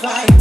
fire.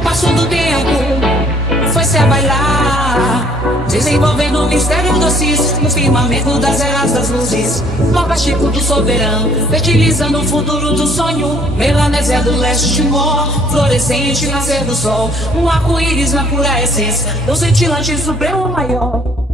O passo do tempo foi-se a bailar, desenvolvendo o mistério doces no firmamento das eras das luzes. Nova Chico do soberano, fertilizando o futuro do sonho. Melanésia do leste Timor, florescente nascer do sol. Um arco-íris na pura essência, do cintilante supremo maior.